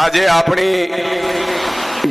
આજે આપણી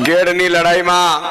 ગેડની લડાઈમાં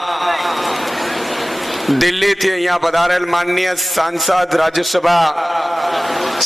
દિલ્હીથી અહીંયા પધારેલ માનનીય સાંસદ રાજ્યસભા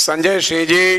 સંજય સિંહજી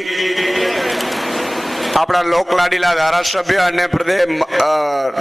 આપણા લોકલાડીલા ધારાસભ્ય અને પ્રદેશ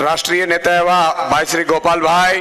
રાષ્ટ્રીય નેતા એવા ભાઈ શ્રી ગોપાલભાઈ,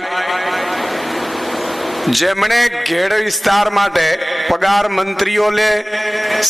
જેમણે ઘેડ વિસ્તાર માટે પગાર મંત્રીઓ લે,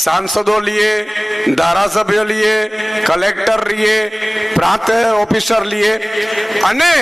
સાંસદો લીએ ધારાસભ્યો લીએ કલેક્ટર લીએ પ્રાંત ઓફિસર લીએ. અને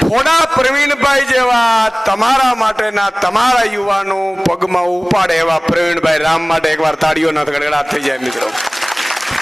થોડા પ્રવીણભાઈ જેવા તમારા માટેના તમારા યુવાનો પગમાં ઉપાડે એવા પ્રવીણભાઈ રામ માટે એકવાર તાળીઓના ગડગડાટ થઈ જાય મિત્રો.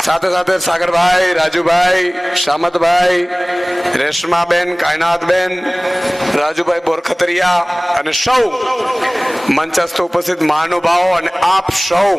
સાથે સાથે સાગરભાઈ, રાજુભાઈ શામતભાઈ રેશમાબેન, કાયનાથબેન, રાજુભાઈ બોરખતરિયા અને સૌ મંચસ્થ ઉપસ્થિત મહાનુભાવો અને આપ સૌ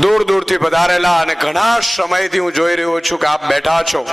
દૂર દૂરથી પધારેલા અને ઘણા સમયથી હું જોઈ રહ્યો છું કે આપ બેઠા છો.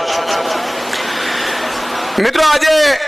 મિત્રો, આજે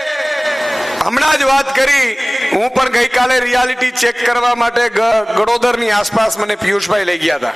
હમણાં જ વાત કરી. હું પણ ગઈકાલે રિયાલિટી ચેક કરવા માટે ગડોદરની આસપાસ મને પિયુષભાઈ લઈ ગયા હતા.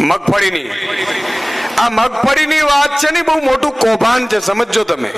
મગફળીની. આ મગફળીની વાત છે ને બહુ મોટું કૌભાંડ છે, સમજજો તમે.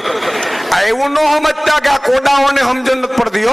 આ એવું ન સમજતા કે આ કોડાઓને સમજણ નથી પડતી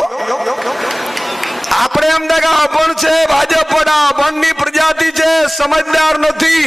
આપણે એમ કે અભણ છે, ભાજપ પણ અભણની પ્રજાતિ છે, સમજદાર નથી,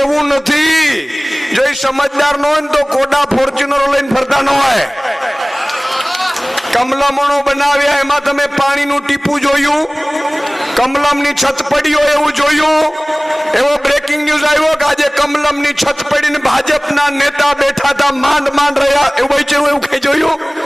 એવું નથી. જો એ સમજદાર ન હોય તો કોડા ફોર્ચ્યુનરો લઈને ફરતા ન હોય. કમલમણો બનાવ્યા, એમાં તમે પાણીનું ટીપું જોયું? કમલમની છત પડી હોય એવું જોયું? એવો બ્રેકિંગ ન્યૂઝ આવ્યો કે આજે કમલમની છત પડીને ભાજપના નેતા બેઠા હતા માંડ માંડ રહ્યા એવું એવું કઈ જોયું?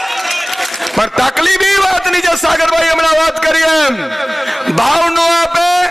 પણ તકલીફ એ વાતની જે સાગરભાઈ હમણાં વાત કરી એમ. ભાવ નો આપે,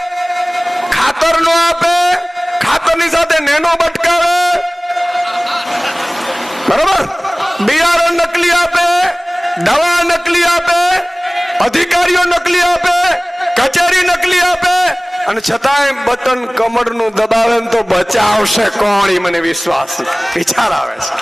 ખાતર નો આપે, ખાતરની સાથે નેનો બટકાવે. બરોબર? બિયારણ નકલી આપે, દવા નકલી આપે, અધિકારીઓ નકલી આપે, કચેરી નકલી આપે. અને છતાંય બટન દબાવે ને તો બચાવશે કોણ મને વિશ્વાસ વિચાર આવે છે.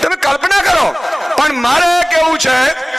તમે કલ્પના કરો. પણ મારે કેવું છે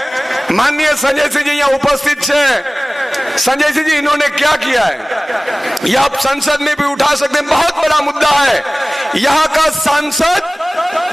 माननीय संजय सिंह जी यहाँ उपस्थित है संजय सिंह जी, इन्होंने क्या किया है? यह आप संसद में भी उठा सकते हैं। बहुत बड़ा मुद्दा है। यहाँ का सांसद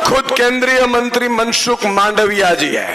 खुद केंद्रीय मंत्री मनसुख मांडविया जी है।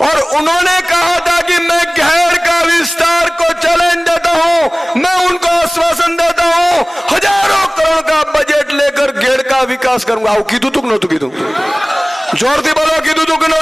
और उन्होंने कहा था कि मैं घर का विस्तार को चैलेंज देता हूँ। मैं उनको आश्वासन देता हूँ। हज़ारों करोड़ का बजट लेकर गेड़ का विकास करूँगा। आओ, कीधु तुक नो ज़ोर दी बोलो, कीधु तुक नो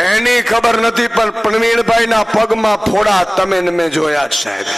એની ખબર નથી, પણ પ્રવીણભાઈના પગમાં ફોડા તમે મેં જોયા સાહેબ.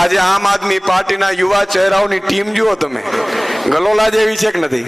આજે આમ આદમી પાર્ટીના યુવા ચહેરાઓની ટીમ જુઓ તમે. ગલોલા જેવી છે કે નથી?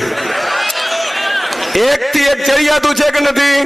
એક થી એક ચડિયાતું છે કે નથી?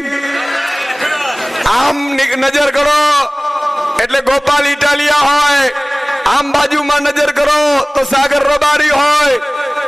આમ નજર કરો. એટલે ગોપાલ ઇટાલિયા હોય, આમ બાજુમાં નજર કરો તો સાગર રબારી હોય,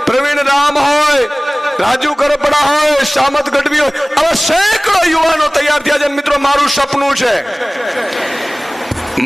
પ્રવીણ રામ હોય રાજુ કરપડા હોય, શામત ગઢવી હોય આવા સેંકડો યુવાનો તૈયાર થયા છે મિત્રો, મારું સપનું છે.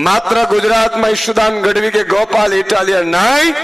માત્ર ગુજરાતમાં ઈશુદાન ગઢવી કે ગોપાલ ઇટાલિયન નહીં,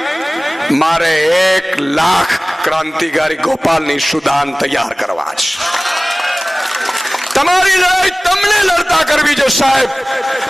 મારે એક લાખ ક્રાંતિકારી ગોપાલની સુદાન તૈયાર કરવા છે. તમારી લડાઈ તમને લડતા કરવી છે, સાહેબ.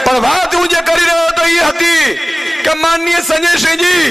પણ વાત હું જે કરી રહ્યો હતો એ હતી કે માનનીય સંજય સિંહજી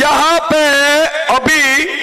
યહાં પે અભી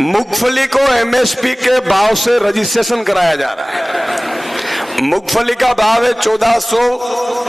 मूंगफली को एमएसपी के भाव से रजिस्ट्रेशन कराया जा रहा है। मूंगफली का भाव है चौदह सौ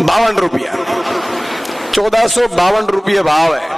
बावन रुपया। चौदह सौ बावन रुपये भाव है।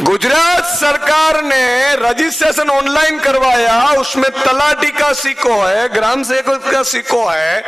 गुजरात सरकार ने रजिस्ट्रेशन ऑनलाइन करवाया, उसमें तलाटी का सिक्को है, ग्राम सेवक का सिक्को है,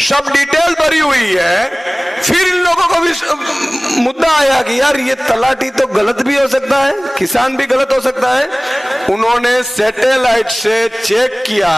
सब डिटेल भरी हुई है। फिर इन लोगों को भी मुद्दा आया कि यार ये तलाटी तो गलत भी हो सकता है, किसान भी गलत हो सकता है उन्होंने सैटेलाइट से चेक किया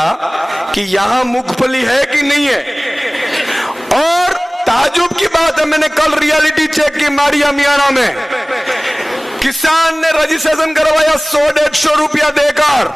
कि यहाँ मूंगफली है कि नहीं है। और ताजुब की बात है, मैंने कल रियलिटी चेक की मारिया मियाना में। किसान ने रजिस्ट्रेशन करवाया, सौ डेढ़ सौ रुपया देकर।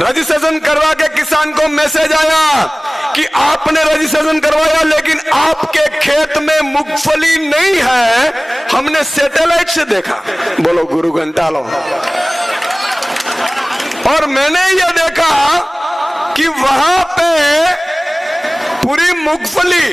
रजिस्ट्रेशन करवा के किसान को मैसेज आया कि आपने रजिस्ट्रेशन करवाया, लेकिन आपके खेत में मूंगफली नहीं है। हमने सैटेलाइट से देखा। बोलो, गुरु घंटालो और मैंने ये देखा कि वहां पे पूरी मूंगफली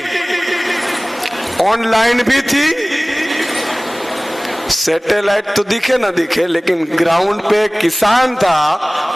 ऑनलाइन भी थी सैटेलाइट तो दिखे ना दिखे लेकिन ग्राउंड पे किसान था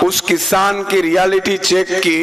उस किसान की रियलिटी चेक की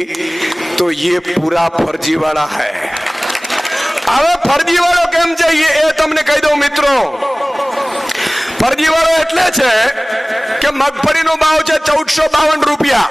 तो ये पूरा फर्जीवाड़ा है હવે ફરજીવાળો કેમ છે એ એ તમને કહી દઉં મિત્રો ફરજીવાળો એટલે છે કે મગફળીનો ભાવ છે ચૌદસો બાવન રૂપિયા.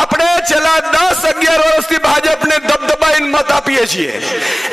આપણે છેલ્લા દસ અગિયાર વર્ષથી ભાજપને દબદબાઈને મત આપીએ છીએ.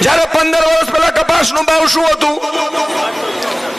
જ્યારે પંદર વર્ષ પહેલા કપાસનો ભાવ શું હતું?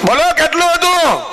બોલો, કેટલું હતું?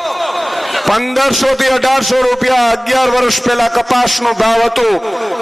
પંદરસો થી અઢારસો રૂપિયા અગિયાર વર્ષ પહેલા કપાસનો ભાવ હતું.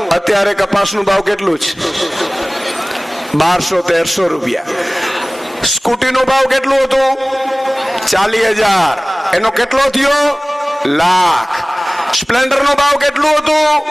અત્યારે કપાસનું ભાવ કેટલું છે? બારસો તેરસો રૂપિયા. સ્કૂટીનો ભાવ કેટલું હતું? ચાલીસ હજાર. એનો કેટલો થયો? લાખ. સ્પ્લેન્ડર નો ભાવ કેટલું હતું?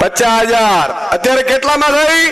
પચાસ હજાર. અત્યારે કેટલામાં થઈ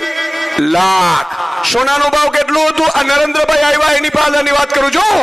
લાખ. સોનાનો ભાવ કેટલું હતું? આ નરેન્દ્રભાઈ આવ્યા એની પાછળની વાત કરું છું.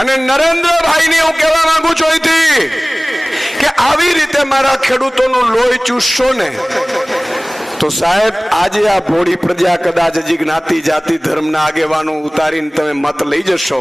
અને નરેન્દ્રભાઈ ને હું કહેવા માંગુ છું અહીંથી કે આવી રીતે મારા ખેડૂતોનું લોહી ચૂસશો ને, તો સાહેબ, આજે આ ભોળી પ્રજા કદાચ હજી જ્ઞાતિ જાતિ ધર્મના આગેવાનો ઉતારીને તમે મત લઈ જશો.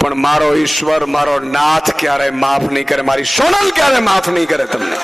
પણ મારો ઈશ્વર, મારો નાથ ક્યારે માફ નહીં કરે, મારી સોનલ ક્યારે માફ નહીં કરે તમને.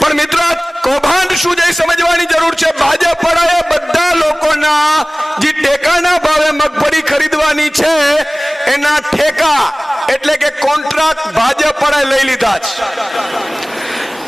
પણ મિત્રો, કૌભાંડ શું છે સમજવાની જરૂર છે. ભાજપ વાળાએ બધા લોકોના જે ટેકાના ભાવે મગફળી ખરીદવાની છે, એના ઠેકા એટલે કે કોન્ટ્રાક્ટ ભાજપ વાળાએ લઈ લીધા છે.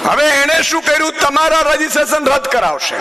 હવે એને શું કર્યું? તમારા રજીસ્ટ્રેશન રદ કરાવશે.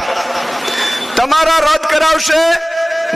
તમારા રદ કરાવશે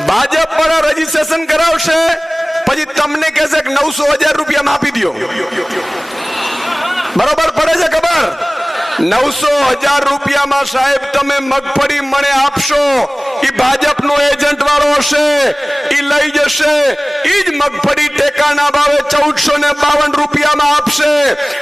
ભાજપ વાળા રજીસ્ટ્રેશન કરાવશે પછી તમને કહેશે કે નવસો હજાર રૂપિયા આપી દો બરોબર પડે છે ખબર? નવસો હજાર રૂપિયામાં સાહેબ તમે મગફળી મને આપશો એ ભાજપનો એજન્ટ વાળો હશે એ લઈ જશે એ જ મગફળી ટેકાના ભાવે ચૌદસો ને બાવન રૂપિયામાં આપશે.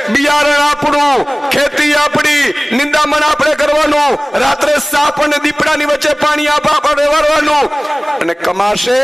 બિયારણ આપણું, ખેતી આપણી, નિંદામણ આપણે કરવાનું, રાત્રે સાપ અને દીપડાની વચ્ચે પાણી આપણે વારવાનું અને કમાશે?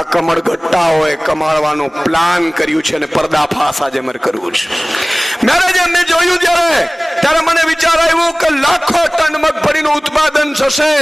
આ કમળ ઘટ્ટાઓએ કમાળવાનું પ્લાન કર્યું છે અને પર્દાફાશ આજે મારે કરવું છે. મેરે જેમ જોયું ત્યારે ત્યારે મને વિચાર આવ્યો કે લાખો ટન મગફળીનું ઉત્પાદન થશે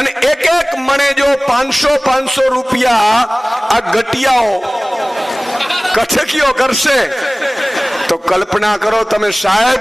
અને એક એક મણે જો પાંચસો પાંચસો રૂપિયા આ ગટિયાઓ કથકીઓ કરશે, તો કલ્પના કરો તમે સાહેબ,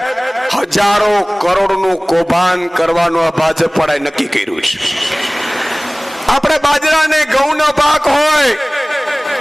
હજારો કરોડનું કૌભાંડ કરવાનું આ ભાજપ વાળાએ નક્કી કર્યું છે. આપણે બાજરા ને ઘઉંનો પાક હોય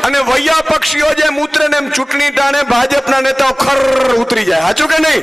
અને વૈયા પક્ષીઓ જે મૂત્ર ને ચૂંટણી ટાણે ભાજપના નેતાઓ ખર ઉતરી જાય. સાચું કે નહીં?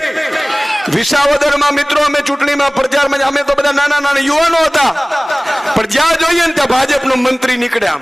વિસાવદરમાં મિત્રો અમે ચૂંટણીમાં પ્રચારમાં અમે તો બધા નાના નાના યુવાનો હતા. પણ જ્યાં જોઈએ ને ત્યાં ભાજપનો મંત્રી નીકળે આમ.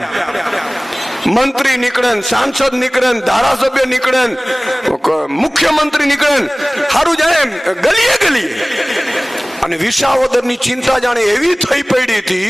મંત્રી નીકળે સાંસદ નીકળે ધારાસભ્ય નીકળે મુખ્યમંત્રી નીકળે સારું જાણે ગલીએ ગલીએ. અને વિસાવદરની ચિંતા જાણે એવી થઈ પડી હતી,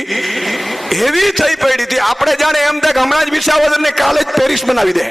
એવી થઈ પડી હતી, આપણે જાણે એમ થાય હમણાં જ વિસાવદરને કાલે જ પેરિસ બનાવી દે.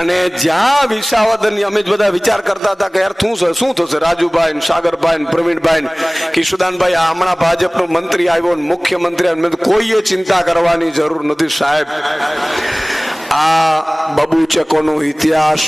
અને જ્યાં વિસાવદરની અમે બધા વિચાર કરતા હતા કે યાર શું છે, શું થશે? રાજુભાઈ સાગરભાઈ પ્રવીણભાઈ કિશુદાનભાઈ, આ હમણાં ભાજપનો મંત્રી આવ્યો મુખ્યમંત્રી કોઈએ ચિંતા કરવાની જરૂર નથી સાહેબ. આ બબુચકોનો ઇતિહાસ,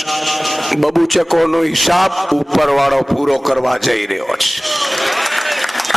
બબુચકોનો હિસાબ ઉપરવાળો પૂરો કરવા જઈ રહ્યો છે.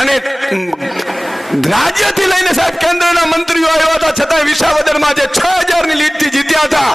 અને રાજ્યથી લઈને સાહેબ કેન્દ્રના મંત્રીઓ આવ્યા હતા છતાં વિસાવદરમાં જે છ હજારની લીડથી જીત્યા હતા,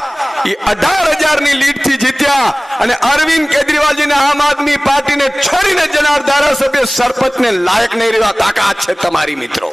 એ અઢાર હજારની લીડથી જીત્યા અને અરવિંદ કેજરીવાલજીને આમ આદમી પાર્ટીને છોડીને જનાર ધારાસભ્ય સરપંચને લાયક નહીં રહ્યા. તાકાત છે તમારી મિત્રો.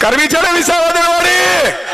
કરવી છે ને વાળી?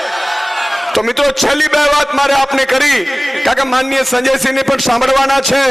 તો મિત્રો, છેલ્લી બે વાત મારે આપને કરી, કારણ કે માનનીય સંજયસિંહ ને પણ સાંભળવાના છે.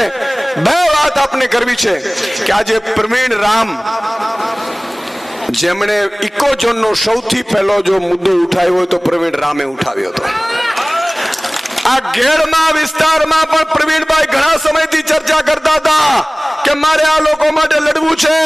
બે વાત આપને કરવી છે કે આજે પ્રવીણ રામ જેમણે ઇકોઝોન નો સૌથી પહેલો જો મુદ્દો ઉઠાવ્યો હોય તો પ્રવીણ રામે ઉઠાવ્યો હતો. આ ગેડમાં વિસ્તારમાં પણ પ્રવીણભાઈ ઘણા સમયથી ચર્ચા કરતા હતા કે મારે આ લોકો માટે લડવું છે.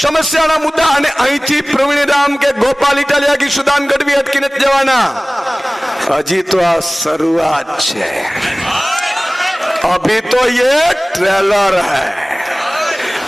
સમસ્યાના મુદ્દા, અને અહીંથી પ્રવીણ રામ કે ગોપાલ ઇટાલિયા કે સુદાન ગઢવી અટકીને જવાના. હજી તો આ શરૂઆત છે अभी तो ये ट्रेलर है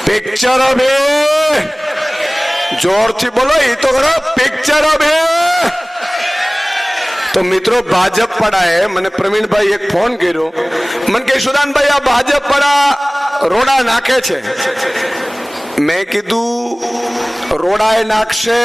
पिक्चर अभी જોરથી બોલો એ તો ખરો પિક્ચર અભી તો મિત્રો ભાજપ પડાએ મને પ્રવીણભાઈ એક ફોન કર્યો મને કે સુદાનભાઈ આ ભાજપ પડા રોડા નાખે છે મેં કીધું રોડાએ નાખશે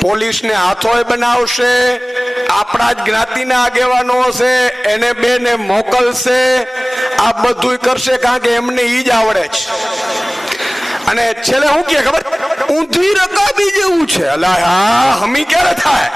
પોલીસને હાથોય બનાવશે આપણા જ જ્ઞાતિના આગેવાનો હશે, એને બેને મોકલશે, આ બધું કરશે કારણ કે એમને ઈ જ આવડે છે. અને છેલ્લે હું કે ખબર? ઊંધી રકાબી જેવું છે. અલા, હા, હમી ક્યારે થાય?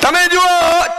તમે જુઓ,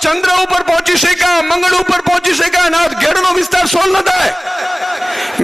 ચંદ્ર ઉપર પહોંચી શક્યા, મંગળ ઉપર પહોંચી શક્યા ના ઘેડનો વિસ્તાર સોલ ન થાય.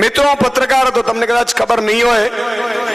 મિત્રો પત્રકાર હતો તમને કદાચ ખબર નહીં હોય,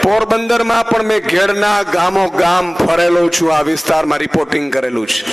પોરબંદરમાં પણ મેં ઘેડના ગામો ગામ ફરેલો છું, આ વિસ્તારમાં રિપોર્ટિંગ કરેલું છે.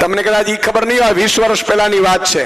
તમને કદાચ એ ખબર નહીં હોય, વીસ વર્ષ પહેલાની વાત છે.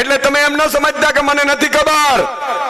એટલે તમે એમ ન સમજતા કે મને નથી ખબર,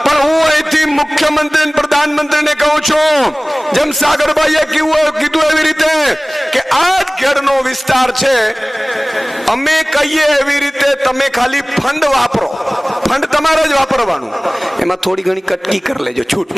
પણ હું અહીંથી મુખ્યમંત્રી પ્રધાનમંત્રીને કહું છું, જેમ સાગરભાઈએ કીધું એવી રીતે કે આ જ ઘેડનો વિસ્તાર છે અમે કહીએ એવી રીતે તમે ખાલી ફંડ વાપરો. ફંડ તમારે જ વાપરવાનું. એમાં થોડી ઘણી કટકી કરી લેજો, છૂટ.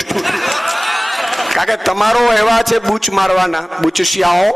કારણ કે તમારો એવા છે બૂચ મારવાના, બૂચશિયાઓ?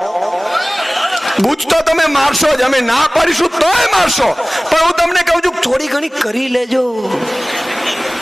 બૂચ તો તમે મારશો જ, અમે ના પાડીશું તોય મારશો. પણ હું તમને કહું છું, થોડી ઘણી કરી લેજો.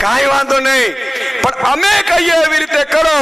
કાંઈ વાંધો નહીં. પણ અમે કહીએ એવી રીતે કરો,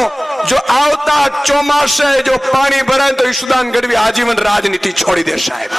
જો આવતા ચોમાસે જો પાણી ભરાય તો ઈશુદાન ગઢવી આજીવન રાજનીતિ છોડી દે સાહેબ.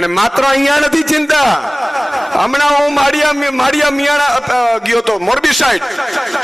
અને માત્ર અહીંયા નથી ચિંતા. હમણાં હું માળિયા માળિયા મિયાણા ગયો તો મોરબી સાઈડ.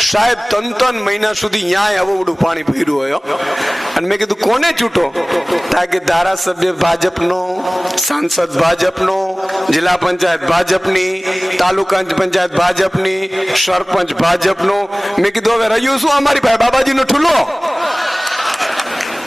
સાહેબ, ત્રણ ત્રણ મહિના સુધી ન્યાય બધું પાણી ભર્યું હોય અને મેં કીધું, કોને ચૂંટો? તા કે ધારાસભ્ય ભાજપનો, સાંસદ ભાજપનો, જિલ્લા પંચાયત ભાજપની, તાલુકા પંચાયત ભાજપની, સરપંચ ભાજપનો. મેં કીધું, હવે રહ્યું શું અમારી પાસે? બાબાજીનો ઠુલો.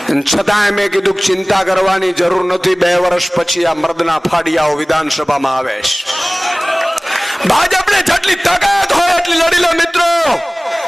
છતાંય મેં કીધું ચિંતા કરવાની જરૂર નથી. બે વર્ષ પછી આ મર્દના ફાડિયાઓ વિધાનસભામાં આવે છે. ભાજપને જેટલી તાકાત હોય એટલી લડી લો મિત્રો.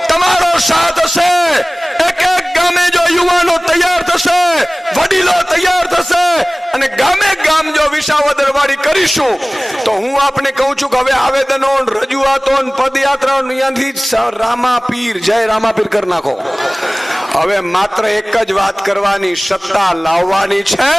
તમારો સાથ હશે. એક એક ગામે જો યુવાનો તૈયાર થશે, વડીલો તૈયાર થશે ગામે ગામ જો વિસાવદર કરીશું, તો હું આપને કહું છું કે હવે આવેદનો રજૂઆતો પદયાત્રા અહીંયાથી રામાપીર જય રામાપીર કરી નાખો. હવે માત્ર એક જ વાત કરવાની, સત્તા લાવવાની છે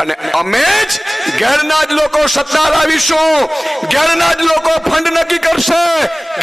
અને અમે જ ઘેરના જ લોકો સત્તા લાવીશું. ઘેરના જ લોકો ફંડ નક્કી કરશે,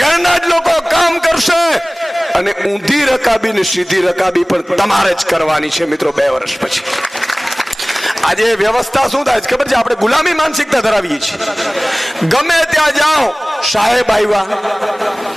ઘેરના જ લોકો કામ કરશે અને ઊંધી રકાબી ને સીધી રકાબી પણ તમારે જ કરવાની છે મિત્રો બે વર્ષ પછી. આજે વ્યવસ્થા શું થાય ખબર છે? આપણે ગુલામી માનસિકતા ધરાવીએ છીએ. ગમે ત્યાં જાઓ, સાહેબ આવ્યા.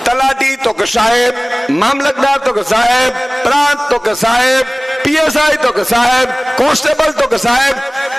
તલાટી તો કે સાહેબ, મામલતદાર તો કે સાહેબ, પ્રાંત તો કે સાહેબ, પીએસઆઈ તો કે સાહેબ, કોન્સ્ટેબલ તો કે સાહેબ.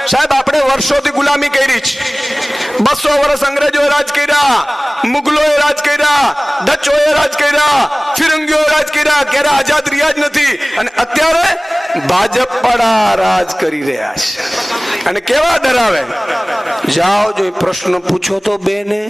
સાહેબ, આપણે વર્ષોથી ગુલામી કરી છે. બસો વર્ષ અંગ્રેજોએ રાજ કર્યા, મુગલોએ રાજ કર્યા, ડચોએ રાજ કર્યા ફિરંગીઓએ રાજ કર્યા, ક્યારે આઝાદ રિયાજ નથી. અને અત્યારે ભાજપ પડા રાજ કરી રહ્યા છે. અને કેવા ડરાવે? જાઓ જો પ્રશ્ન પૂછો તો બેને.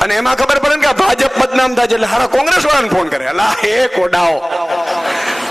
અને એમાં ખબર પડે ને કે ભાજપ બદનામ થાય છે એટલે હારા કોંગ્રેસ વાળાને ફોન કરે. અલા, હે કોડાઓ.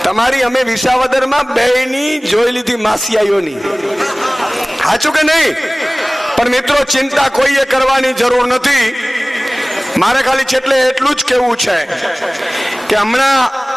તમારી અમે વિસાવદરમાં બેની જોઈ લીધી માસિયાઈઓની સાચું કે નહીં? પણ મિત્રો, ચિંતા કોઈએ કરવાની જરૂર નથી. મારે ખાલી છેટલે એટલું જ કેવું છે કે હમણાં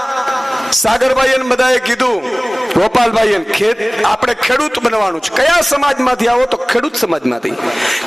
સાગરભાઈ બધાએ કીધું ગોપાલભાઈ ખેત આપણે ખેડૂત બનવાનું છે. કયા સમાજમાંથી આવો તો ખેડૂત સમાજમાંથી.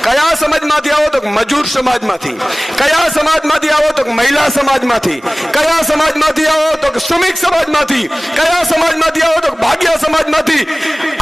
કયા સમાજમાંથી આવો તો મજૂર સમાજમાંથી. કયા સમાજમાંથી આવો તો મહિલા સમાજમાંથી. કયા સમાજમાંથી આવો તો શ્રમિક સમાજમાંથી. કયા સમાજમાંથી આવો તો ભાગ્ય સમાજમાંથી.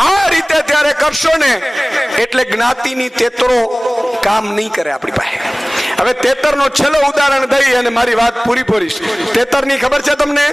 આ રીતે ત્યારે કરશો ને એટલે જ્ઞાતિની તેતરો કામ નહીં કરે આપણી પાસે. હવે તેતરનો છેલ્લો ઉદાહરણ દઈ અને મારી વાત પૂરી પૂરીશ. તેતરની ખબર છે તમને?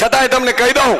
છતાંય તમને કહી દઉં,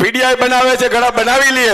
પીડીઆઈ બનાવે છે ઘણા બનાવી લે.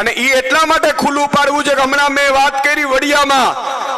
અને ઈ એટલા માટે ખુલ્લું પાડવું છે કે હમણાં મેં વાત કરી વડિયામાં,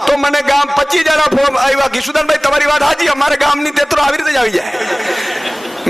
તો મને ગામ પચીસ જણા ફોન આવ્યા. કિશુદાનભાઈ તમારી વાત હાજી અમારે ગામની તેતરો આવી રીતે જ આવી જાય.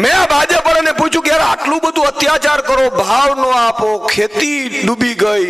મેં આ ભાજપ વાળાને પૂછ્યું કે યાર, આટલું બધું અત્યાચાર કરો, ભાવ નો આપો, ખેતી ડૂબી ગઈ,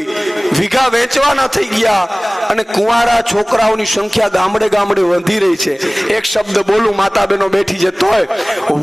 વીઘા વેચવાના થઈ ગયા, અને કુંવારા છોકરાઓની સંખ્યા ગામડે ગામડે વધી રહી છે. એક શબ્દ બોલું માતા બહેનો બેઠી છે, તોય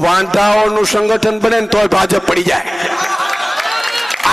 વાંધાઓનું સંગઠન બને ને તોય ભાજપ પડી જાય.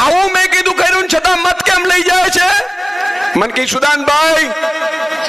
આવું મેં કીધું કર્યું છતાં મત કેમ લઈ જાય છે? મન કી સુદાનભાઈ,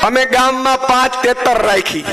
અમે ગામમાં પાંચ તેતર રાખી.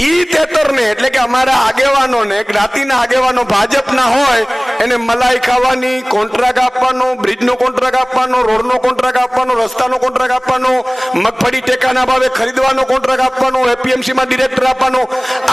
ઈ તેતરને એટલે કે અમારા આગેવાનોને જ્ઞાતિના આગેવાનો ભાજપના હોય, એને મલાઈ ખાવાની કોન્ટ્રાક્ટ આપવાનો, બ્રિજનો કોન્ટ્રાક્ટ આપવાનો, રોડનો કોન્ટ્રાક્ટ આપવાનો, રસ્તાનો કોન્ટ્રાક્ટ આપવાનો, મગફળી ટેકાના ભાવે ખરીદવાનો કોન્ટ્રાક્ટ આપવાનો એપીએમસી માં ડિરેક્ટર આપવાનો.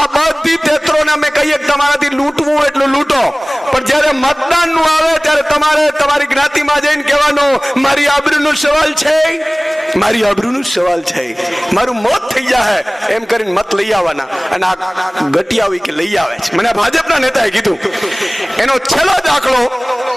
આ બધી તેતરોને અમે કહીએ તમારાથી લૂંટવું એટલું લૂંટો. પણ જ્યારે મતદાનનું આવે, ત્યારે તમારે તમારી જ્ઞાતિમાં જઈને કહેવાનું, મારી આબરૂનો સવાલ છે. મારી આબરૂનો સવાલ છે. મારું મોત થઈ જાય એમ કરીને મત લઈ આવવાના. અને આ ગટિયાવી કે લઈ આવે છે. મને ભાજપના નેતાએ કીધું, એનો છેલ્લો દાખલો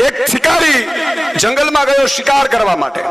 એક શિકારી જંગલમાં ગયો શિકાર કરવા માટે.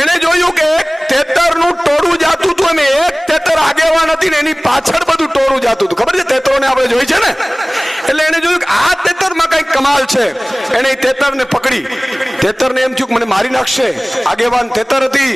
એને જોયું કે એક તેતરનું ટોળું જાતું હતું અને એક તેતર આગેવાન હતી ને એની પાછળ બધું ટોળું જાતું હતું. ખબર છે, તેતરોને આપણે જોઈ છે ને? એટલે એને જોયું કે આ તેતરમાં કંઈક કમાલ છે. એને તેતરને પકડી. તેતરને એમ થયું કે મને મારી નાખશે. આગેવાન તેતર હતી.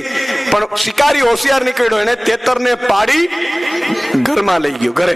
પણ શિકારી હોશિયાર નીકળ્યો. એને તેતરને પાડી ઘરમાં લઈ ગયો, ઘરે.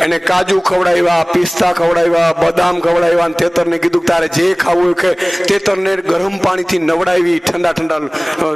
એને કાજુ ખવડાવ્યા, પિસ્તા ખવડાવ્યા, બદામ ખવડાવ્યા અને તેતરને કીધું તારે જે ખાવું કે તેતરને ગરમ પાણીથી નવડાવી, ઠંડા ઠંડા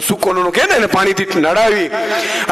સુકોનું કે ને પાણીથી નડાવી.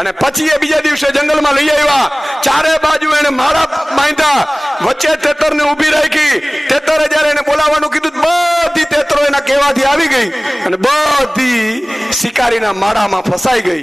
અને પછી એ બીજા દિવસે જંગલમાં લઈ આવ્યા. ચારે બાજુ એને માળા બાંધ્યા. વચ્ચે તેતરને ઊભી રાખી. તેતરે જ્યારે એને બોલાવવાનું કીધું, બધી તેતરો એના કહેવાથી આવી ગઈ. અને બધી શિકારીના માળામાં ફસાઈ ગઈ.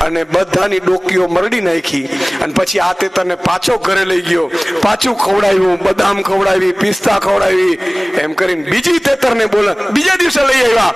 અને બધાની ડોકીઓ મરડી નાખી. અને પછી આ તેતરને પાછો ઘરે લઈ ગયો. પાછું ખવડાવ્યું, બદામ ખવડાવી, પિસ્તા ખવડાવી. એમ કરીને બીજી તેતરને બોલા બીજા દિવસે લઈ આવ્યા.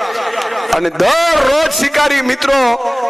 અને દરરોજ શિકારી મિત્રો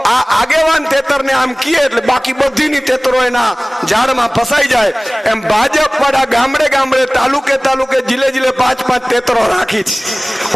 આ આગેવાન તેતરને આમ કીએ એટલે બાકી બધીની તેતરો એના ઝાડમાં ફસાઈ જાય. એમ ભાજપ વાળા ગામડે ગામડે, તાલુકે તાલુકે જિલ્લે જિલ્લે પાંચ પાંચ તેતરો રાખી છે.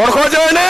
ઓળખો છો ને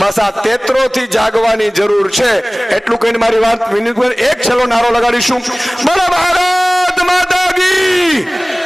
બસ આ તેતરો થી જાગવાની જરૂર છે. એટલું કહીને મારી વાત વિનીતભાઈ, એક છેલ્લો નારો લગાડીશું. બોલો ભારત